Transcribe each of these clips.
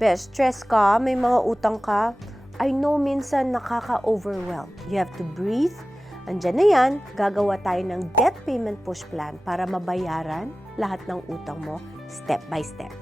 Bes, stress ka, may mga utang ka, I know minsan nakaka-overwhelm. You have to breathe. Andyan na yan, gagawa tayo ng debt payment push plan para mabayaran lahat ng utang mo step by step.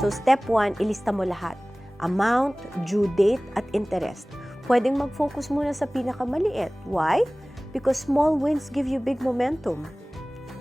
So step 1, ilista mo lahat. Amount, due date, at interest. Pwedeng mag-focus muna sa pinakamaliit. Why? Because small wins give you big momentum.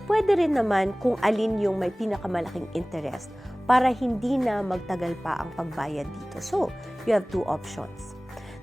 Pwede rin naman kung alin yung may pinakamalaking interest para hindi na magtagal pa ang pagbayad dito. So, you have two options.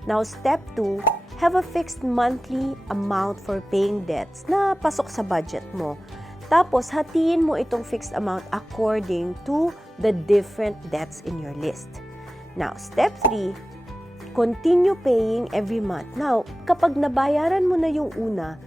Now, step 2, have a fixed monthly amount for paying debts na pasok sa budget mo. Tapos, hatiin mo itong fixed amount according to the different debts in your list. Now, step 3, continue paying every month. Now, kapag nabayaran mo na yung una,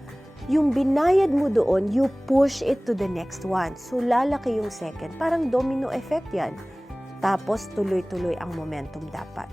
yung binayad mo doon, you push it to the next one. So, lalaki yung second. Parang domino effect yan. Tapos, tuloy-tuloy ang momentum dapat.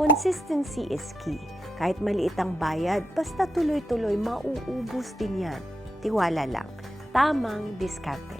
Consistency is key. Kahit maliit ang bayad, basta tuloy-tuloy, mauubos din yan. Tiwala lang. Tamang diskarte.